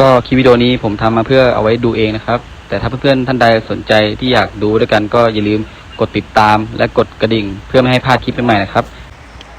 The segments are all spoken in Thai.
ก็คลิปวิดีโอนี้ผมทำมาเพื่อเอาไว้ดูเองนะครับ แต่ถ้าเพื่อนๆท่านใดสนใจที่อยากดูด้วยกันก็อย่าลืมกดติดตามและกดกระดิ่ง เพื่อไม่ให้พลาดคลิปใหม่ๆนะครับ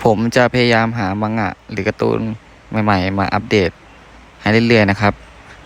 ผมจะพยายามหามังงะหรือการ์ตูนใหม่ ๆ มาอัปเดต ให้เรื่อยๆนะครับ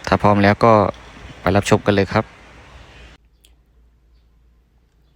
ถ้าพร้อมแล้วก็ไปรับชมกันเลยครับ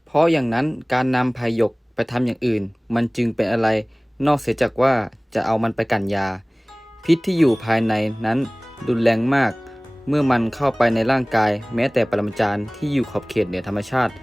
เพราะอย่างนั้นการนำพายกไปทำอย่างอื่น มันจึงเป็นอะไรนอกเสียจากว่าจะเอามันไปกันยา พิษที่อยู่ภายในนั้น รุนแรงมาก เมื่อมันเข้าไปในร่างกาย แม้แต่ปรมาจารย์ที่อยู่ขอบเขตเหนือธรรมชาติ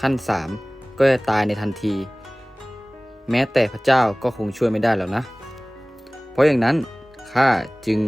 ขั้น 3 ก็จะตายในทันที แม้แต่พระเจ้าก็คงช่วยไม่ได้แล้วนะ เพราะอย่างนั้นข้าจึง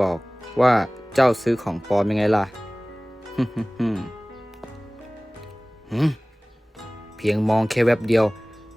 บอกว่าเจ้าซื้อของปลอมยังไงล่ะเพียงมองแค่แวบเดียว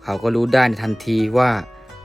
เขาก็รู้ได้ในทันทีว่า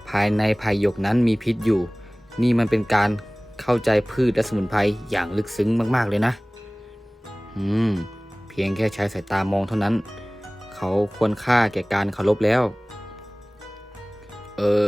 ภายในภายหยกนั้นมีพิษอยู่ นี่มันเป็นการ เข้าใจพืชและสมุนไพรอย่างลึกซึ้งมากๆเลยนะ อืม เพียงแค่ใช้สายตามองเท่านั้น เขาควรค่าแก่การเคารพแล้ว เออ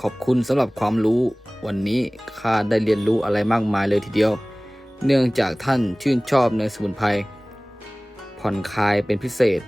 ขอบคุณสำหรับความรู้วันนี้ข้าได้เรียนรู้อะไรมากมายเลยทีเดียว เนื่องจากท่านชื่นชอบในสมุนไพรผ่อนคลายเป็นพิเศษ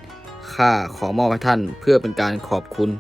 ข้าขอมอบให้ท่านเพื่อเป็นการขอบคุณ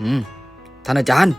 อืม ท่านอาจารย์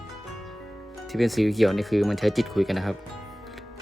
ที่เป็นสีเขียวนี่คือมันใช้จิตคุยกันนะครับ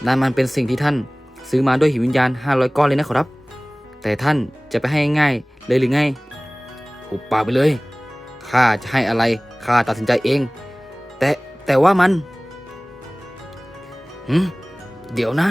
นั่นมันเป็นสิ่งที่ท่านซื้อมาด้วยหิววิญญาณ 500 ก้อนเลยนะขอรับ แต่ท่านจะไปให้ง่ายเลยหรือไงหุบปากไปเลยข้าจะให้อะไรข้าตัดสินใจเอง แต่แต่ว่ามันหืมเดี๋ยวนะ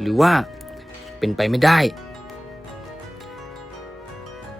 หรือว่าเป็นไปไม่ได้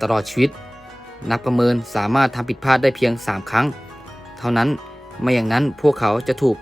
ตลอดชีวิต นักประเมินสามารถทำผิดพลาดได้เพียง 3 ครั้ง เท่านั้น ไม่อย่างนั้นพวกเขาจะถูก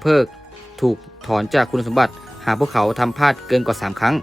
เพิกถูกถอนจากคุณสมบัติ หากพวกเขาทำพลาดเกินกว่า 3 ครั้ง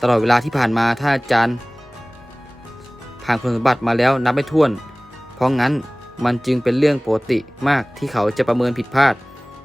ตลอดเวลาที่ผ่านมาถ้าอาจารย์ผ่านคุณสมบัติมาแล้วนับไม่ถ้วน เพราะงั้นมันจึงเป็นเรื่องปกติมากที่เขาจะประเมินผิดพลาด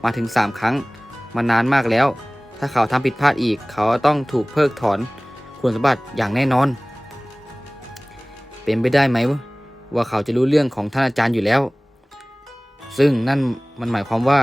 มาถึง 3 ครั้ง มานานมากแล้ว ถ้าเขาทำผิดพลาดอีก เขาต้องถูกเพิกถอนคุณสมบัติอย่างแน่นอน เป็นไปได้ไหมว่าเขาจะรู้เรื่องของท่านอาจารย์อยู่แล้ว ซึ่งนั่นมันหมายความว่า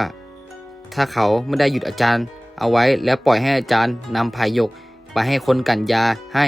ถ้าเขาไม่ได้หยุดอาจารย์เอาไว้แล้วปล่อยให้อาจารย์นำพายกไปให้คนกันยาให้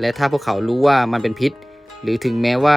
และถ้าพวกเขารู้ว่ามันเป็นพิษ หรือถึงแม้ว่า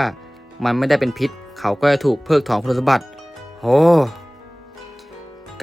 มันไม่ได้เป็นพิษ เขาก็จะถูกเพิกถอนคุณสมบัติโอ้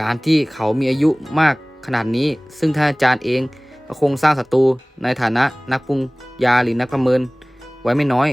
การที่เขามีอายุมากขนาดนี้ ซึ่งท่านอาจารย์เองก็คงสร้างศัตรูในฐานะนักปรุงยาหรือนักประเมินไว้ไม่น้อย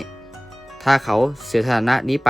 ถ้าเขาเสียสถานะนี้ไป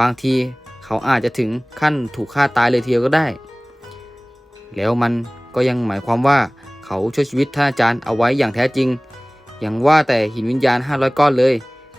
บางที เขาอาจจะถึงขั้นถูกฆ่าตายเลยทีเดียวก็ได้ แล้วมันก็ยังหมายความว่าเขาช่วยชีวิตท่านอาจารย์เอาไว้อย่างแท้จริง อย่างว่าแต่หินวิญญาณ 500 ก้อนเลย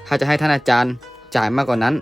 ถ้าจะให้ท่านอาจารย์จ่ายมากกว่านั้น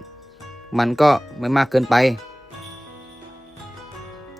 มันก็ไม่มากเกินไป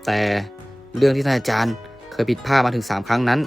แต่เรื่องที่ท่านอาจารย์เคยผิดพลาดมาถึง 3 ครั้งนั้น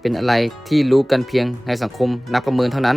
เป็นอะไรที่รู้กันเพียงในสังคมนักประเมินเท่านั้น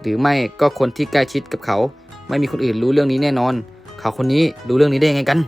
หรือไม่ก็คนที่ใกล้ชิดกับเขา ไม่มีคนอื่นรู้เรื่องนี้แน่นอน เขาคนนี้รู้เรื่องนี้ได้ยังไงกัน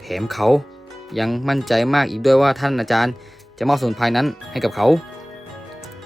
แถมเขายังมั่นใจมากอีกด้วยว่าท่านอาจารย์จะมอบสมุนไพรนั้นให้กับเขา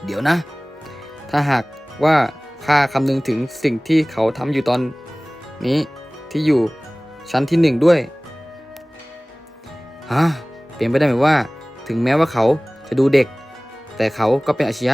เดี๋ยวนะ ถ้าหากว่าข้าคำนึงถึงสิ่งที่เขาทำอยู่ตอนนี้ที่อยู่ชั้นที่หนึ่งด้วยฮะเป็นไปได้ไหมว่า ถึงแม้ว่าเขาจะดูเด็ก แต่เขาก็เป็นอาชีพ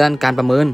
ด้านการประเมิน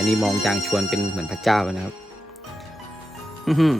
อันนี้มองจางชวนเป็นเหมือนพระเจ้าเลยนะครับหือ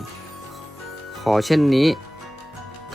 ขอเช่นนี้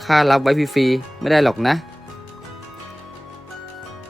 ข้ารับไว้ฟรีๆไม่ได้หรอกนะ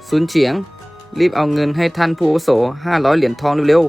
ซุนเฉียง รีบเอาเงินให้ท่านผู้อาวุโสห้าร้อยเหรียญทองเร็ว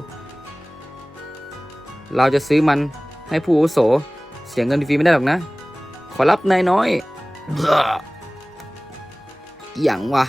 ๆ เราจะซื้อมันให้ผู้อาวุโส เสียเงินฟรีไม่ได้หรอกนะ ขอรับนายน้อยอย่างวะ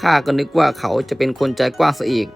ข้าก็นึกว่าเขาจะเป็นคนใจกว้างซะอีก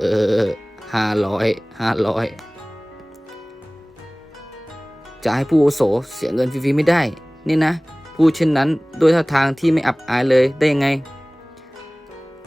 เออห้าร้อยห้าร้อยจะให้ผู้อโสเสียเงินฟรีๆไม่ได้ นี่นะพูดเช่นนั้นด้วยท่าทางที่ไม่อับอายเลยได้ยังไง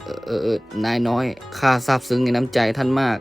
เออเออนายน้อยข้าซาบซึ้งในน้ำใจท่านมาก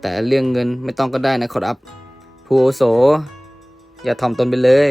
แต่เรื่องเงินไม่ต้องก็ได้นะขอรับผู้อโส อย่าถ่อมตนไปเลย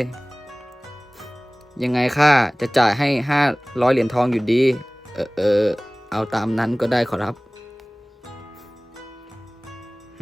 ยังไงข้าจะจ่ายให้ห้าร้อยเหรียญทองอยู่ดี เออเออเอาตามนั้นก็ได้ขอรับ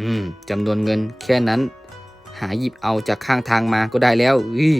อืมจำนวนเงินแค่นั้น หาหยิบเอาจากข้างทางมาก็ได้แล้วอุ้ย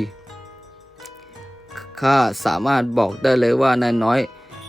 ข้าสามารถบอกได้เลยว่านายน้อย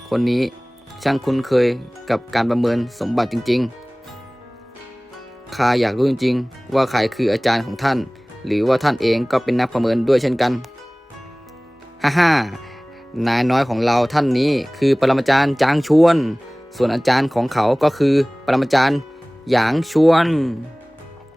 คนนี้ช่างคุ้นเคยกับการประเมินสมบัติจริง ๆ ข้าอยากรู้จริง ๆ ว่าใครคืออาจารย์ของท่าน หรือว่าท่านเองก็เป็นนักประเมินด้วยเช่นกัน ฮ่าฮ่านายน้อยของเราท่านนี้คือปรมาจารย์จางชวน ส่วนอาจารย์ของเขาก็คือปรมาจารย์ หยางชวน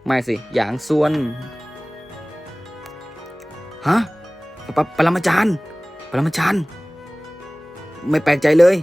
ไม่สิ หยางส่วน ฮะปรปรมาจารย์ ปรมาจารย์ ไม่แปลกใจเลย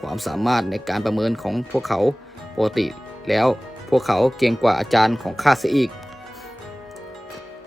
ความสามารถในการประเมินของพวกเขาปกติ แล้วพวกเขาเก่งกว่าอาจารย์ของข้าเสียอีก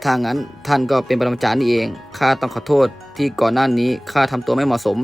ถ้างั้นท่านก็เป็นปรมาจารย์นี่เอง ข้าต้องขอโทษที่ก่อนหน้านี้ข้าทำตัวไม่เหมาะสม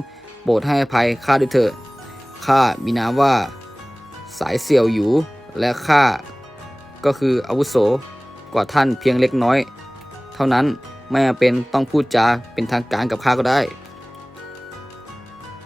โปรดให้อภัยข้าด้วยเถิดข้ามีนามว่า สายเสี่ยวหยูและข้าก็คืออาวุโสกว่าท่านเพียงเล็กน้อย เท่านั้นไม่เป็นต้องพูดจาเป็นทางการกับข้าก็ได้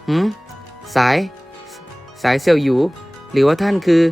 หืมสายสายเสี่ยวหยูหรือว่าท่านคือ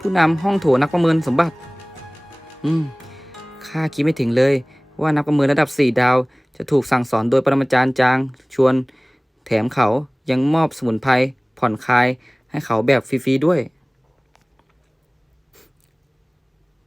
ผู้นำห้องโถนักประเมินสมบัติ อืมข้าคิดไม่ถึงเลย ว่านักประเมินระดับ4ดาว จะถูกสั่งสอนโดยปรมาจารย์จาง ชวน แถมเขายังมอบสมุนไพรผ่อนคลายให้เขาแบบฟรีๆด้วย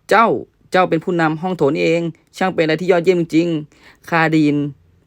เจ้าเจ้าเป็นผู้นำห้องโถนี่เอง ช่างเป็นอะไรที่ยอดเยี่ยมจริงๆข้าดีน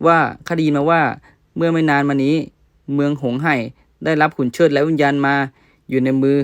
ว่าข้าดีนมาว่า เมื่อไม่นานมานี้ เมืองหงไห่ได้รับขุนเชิดและวิญญาณมาอยู่ในมือ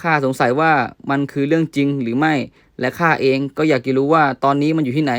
ข้าสงสัยว่ามันคือเรื่องจริงหรือไม่ และข้าเองก็อยากจะรู้ว่าตอนนี้มันอยู่ที่ไหน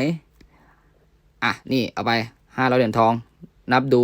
อะ นี่เอาไปห้าร้อยเหรียญทอง นับดู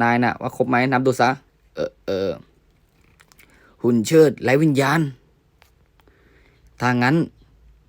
นายน่ะ ว่าครบไหมนับดูซะ เออเออหุ่นเชิดไร้วิญญาณถ้างั้น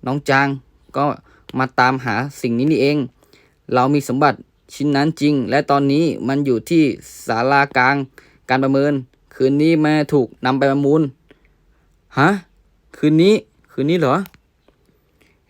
น้องจางก็มาตามหาสิ่งนี้นี่เอง เรามีสมบัติชิ้นนั้นจริง และตอนนี้มันอยู่ที่ศาลากลาง การประเมิน คืนนี้มาถูกนำไปประมูลฮะคืนนี้คืนนี้เหรอ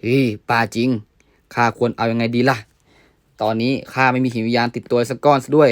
เฮ้ยป่าจริงข้าควรเอายังไงดีล่ะ ตอนนี้ข้าไม่มีหินวิญญาณติดตัวสักก้อนซะด้วย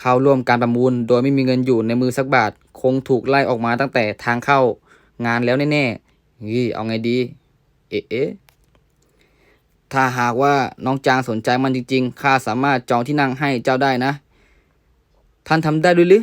เข้าร่วมการประมูลโดยไม่มีเงินอยู่ในมือสักบาท คงถูกไล่ออกมาตั้งแต่ทางเข้างานแล้วแน่ๆเฮ้ยเอาไงดี เอ๊ะเอ๊ะถ้าหากว่าน้องจางสนใจมันจริงๆ ข้าสามารถจองที่นั่งให้เจ้าได้นะ ท่านทำได้ด้วยหรือ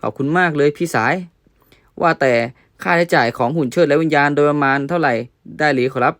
ขอบคุณมากเลยพี่สาย ว่าแต่ค่าใช้จ่ายของหุ่นเชิดและวิญญาณโดยประมาณเท่าไหร่ได้หรือขอรับ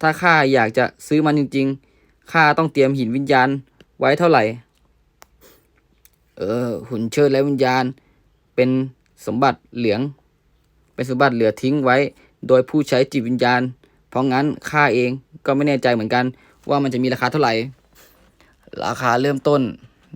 ถ้าข้าอยากจะซื้อมันจริงๆ ข้าต้องเตรียมหินวิญญาณไว้เท่าไหร่ เออ หุ่นเชิดและวิญญาณ เป็นสมบัติเหลือง เป็นสมบัติเหลือทิ้งไว้ โดยผู้ใช้จิตวิญญาณ เพราะงั้นข้าเองก็ไม่แน่ใจเหมือนกัน ว่ามันจะมีราคาเท่าไหร่ ราคาเริ่มต้น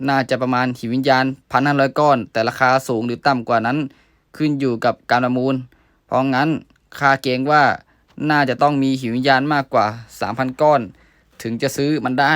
น่าจะประมาณหินวิญญาณพันห้าร้อยก้อน แต่ราคาสูงหรือต่ำกว่านั้น ขึ้นอยู่กับการประมูล เพราะงั้นข้าเกรงว่าน่าจะต้องมีหิววิญญาณมากกว่า 3,000 ก้อน ถึงจะซื้อมันได้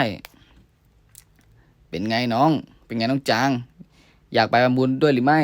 เป็นไงน้อง เป็นไงน้องจาง อยากไปประมูลด้วยหรือไม่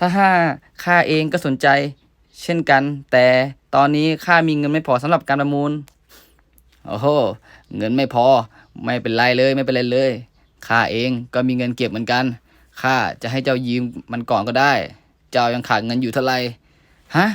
ฮ่าฮ่าข้าเองก็สนใจ เช่นกัน แต่ตอนนี้ข้ามีเงินไม่พอสำหรับการประมูล โอ้โห เงินไม่พอ ไม่เป็นไรเลยไม่เป็นไรเลย ข้าเองก็มีเงินเก็บเหมือนกัน ข้าจะให้เจ้ายืมมันก่อนก็ได้ เจ้ายังขาดเงินอยู่เท่าไหร่ ฮะ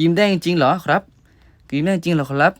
ยืมได้จริงๆเหรอครับ ยืมได้จริงเหรอครับ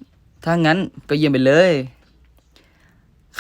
ถ้างั้นก็ยืมไปเลย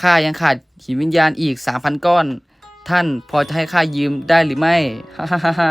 ข้ายังขาดหินวิญญาณอีกสามพันก้อน ท่านพอจะให้ข้ายืมได้หรือไม่ ฮ่าฮ่าฮ่าฮ่า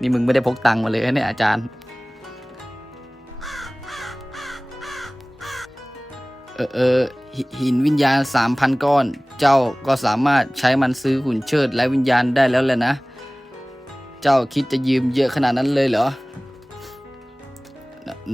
นี่มึงไม่ได้พกตังค์มาเลยนะเนี่ยอาจารย์ เออเออหินวิญญาณสามพันก้อน เจ้าก็สามารถใช้มันซื้อหุ่นเชิดและวิญญาณได้แล้วแหละนะ เจ้าคิดจะยืมเยอะขนาดนั้นเลยเหรอ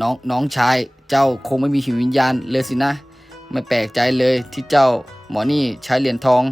น้องน้องชายเจ้าคงไม่มีหิววิญญาณเลยสินะ ไม่แปลกใจเลยที่เจ้าหมอนี่ใช้เหรียญทอง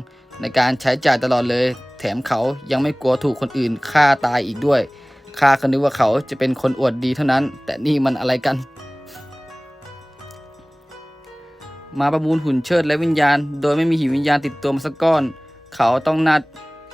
ในการใช้จ่ายตลอดเลย แถมเขายังไม่กลัวถูกคนอื่นฆ่าตายอีกด้วยข้าก็นึกว่าเขาจะเป็นคนอวดดีเท่านั้น แต่นี่มันอะไรกัน มาประมูลหุ่นเชิดและวิญญาณ โดยไม่มีหิววิญญาณติดตัวมาสักก้อน เขาต้องนัด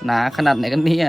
หนาขนาดไหนกันเนี่ย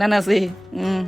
นั่นน่ะสิอืม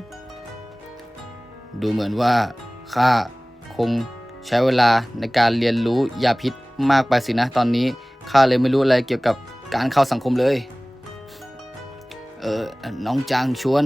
ดูเหมือนว่าข้าคงใช้เวลาในการเรียนรู้ยาพิษมากไปสินะ ตอนนี้ข้าเลยไม่รู้อะไรเกี่ยวกับการเข้าสังคมเลย เออ น้องจางชวน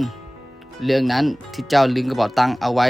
เรื่องนั้นที่เจ้าลืมกระเป๋าตังค์เอาไว้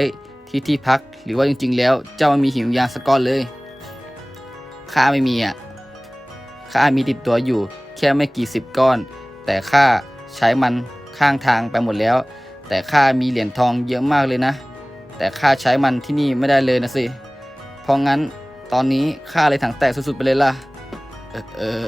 ที่ที่พัก หรือว่าจริง ๆ แล้ว เจ้าไม่มีหิวยาสักก้อนเลย ข้าไม่มีอะข้ามีติดตัวอยู่แค่ไม่กี่สิบก้อน แต่ข้าใช้มันข้างทางไปหมดแล้ว แต่ข้ามีเหรียญทองเยอะมากเลยนะ แต่ข้าใช้มันที่นี่ไม่ได้เลยนะสิเพราะงั้นตอนนี้ข้าเลยถังแตกสุดๆไปเลยล่ะ เออเออ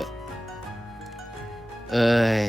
เอ้ย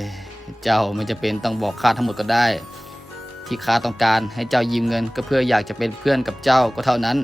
เจ้าไม่จะเป็นต้องบอกข้าทั้งหมดก็ได้ ที่ข้าต้องการให้เจ้ายืมเงิน ก็เพื่ออยากจะเป็นเพื่อนกับเจ้าก็เท่านั้น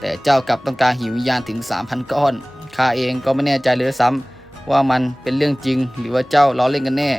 แต่เจ้ากลับต้องการหิววิญญาณถึง 3,000 ก้อน ข้าเองก็ไม่แน่ใจเลยด้วยซ้ำว่ามันเป็นเรื่องจริงหรือว่าเจ้าล้อเล่นกันแน่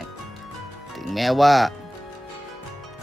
ถึงแม้ว่า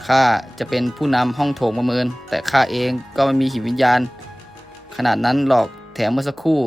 ข้าจะเป็นผู้นำห้องโถงประเมิน แต่ข้าเองก็ไม่มีหิววิญญาณ ขนาดนั้นหรอกแถมเมื่อสักครู่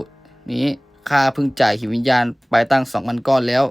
นี้ข้าเพิ่งจ่ายหิววิญญาณไปตั้ง2,000ก้อนแล้ว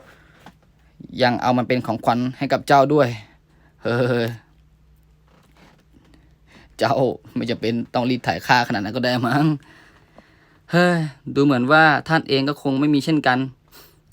ยังเอามันเป็นของขวัญให้กับเจ้าด้วย เฮ้ยเจ้าไม่จะเป็นต้องรีดถ่ายค่าขนาดนั้นก็ได้มั้ง เฮ้ยดูเหมือนว่าท่านเองก็คงไม่มีเช่นกัน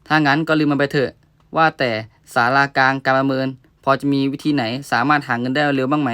ถ้างั้นก็ลืมมันไปเถอะ ว่าแต่สารากลางการประเมิน พอจะมีวิธีไหนสามารถหาเงินได้เร็วบ้างไหม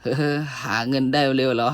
เฮ้ยหาเงินได้เร็วเหรอ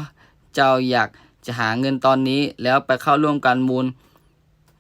เจ้าอยากจะหาเงินตอนนี้แล้วไปเข้าร่วมการมูล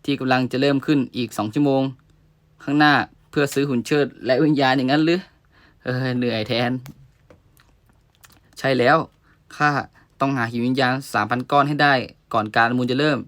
ที่กำลังจะเริ่มขึ้นอีกสองชั่วโมง ข้างหน้าเพื่อซื้อหุ่นเชิดและวิญญาณอย่างนั้นหรือเออเหนื่อยแทน ใช่แล้วข้า ต้องหาหิววิญญาณสามพันก้อนให้ได้ ก่อนการมูลจะเริ่ม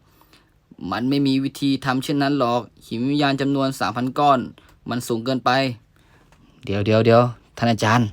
มันไม่มีวิธีทำเช่นนั้นหรอก หิววิญญาณจำนวนสามพันก้อน มันสูงเกินไป เดี๋ยวเดี๋ยวเดี๋ยวท่านอาจารย์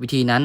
วิธีนั้น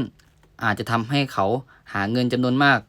อาจจะทำให้เขาหาเงินจำนวนมาก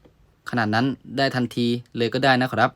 ขนาดนั้นได้ทันทีเลยก็ได้นะครับ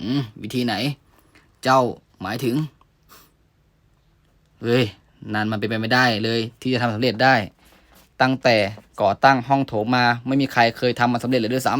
อืมวิธีไหน เจ้าหมายถึงเฮ้ยนั่นมันเป็นไปไม่ได้เลย ที่จะทำสำเร็จได้ ตั้งแต่ก่อตั้งห้องโถงมาไม่มีใครเคยทำมันสำเร็จเลยด้วยซ้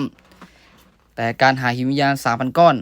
ำแต่การหาหิววิญญาณสามพันก้อน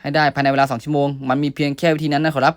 ให้ได้ภายในเวลาสองชั่วโมง มันมีเพียงแค่วิธีนั้นนะขอรับ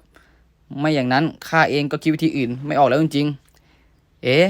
ไม่อย่างนั้นข้าเองก็คิดวิธีอื่นไม่ออกแล้วจริงๆ เอ๊ะ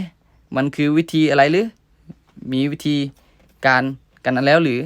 มันคือวิธีอะไรหรือ มีวิธีการกันนั้นแล้วหรือ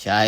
ใช่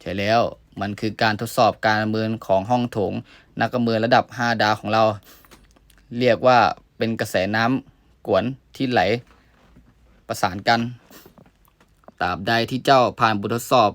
ใช่แล้วมันคือการทดสอบการประเมินของห้องโถง นักประเมินระดับ 5 ดาวของเรา เรียกว่า เป็นกระแสน้ำกวนที่ไหลประสานกันตราบใดที่เจ้าผ่านบททดสอบ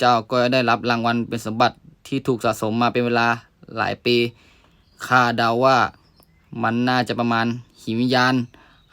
เจ้าก็ได้รับรางวัลเป็นสมบัติที่ถูกสะสมมาเป็นเวลาหลายปีข้าเดาว่ามันน่าจะประมาณหิมวิญญาณ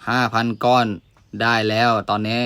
5,000ก้อนได้แล้วตอนนี้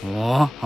โอ้โห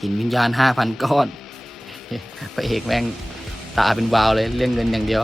หินวิญญาณ5,000ก้อน พระเอกแม่งตาเป็นวาวเลยเรื่องเงินอย่างเดียว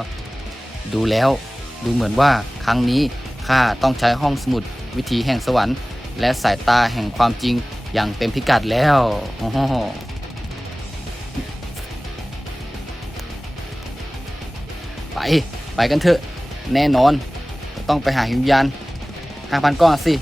ดูแล้ว ดูเหมือนว่าครั้งนี้ข้าต้องใช้ห้องสมุดวิธีแห่งสวรรค์ และสายตาแห่งความจริงอย่างเต็มพิกัดแล้วโอ้โหไป ไปกันเถอะ แน่นอน ต้องไปหาหิมยานห้าพันก้อนสิน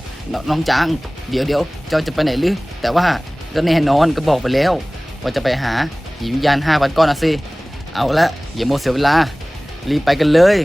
น้องจางเดี๋ยวเดี๋ยวเจ้าจะไปไหนหรือ แต่ว่าก็แน่นอนก็บอกไปแล้ว ว่าจะไปหาหิมยานห้าพันก้อนนะสิ เอาละอย่าโมเสียเวลา รีบไปกันเลย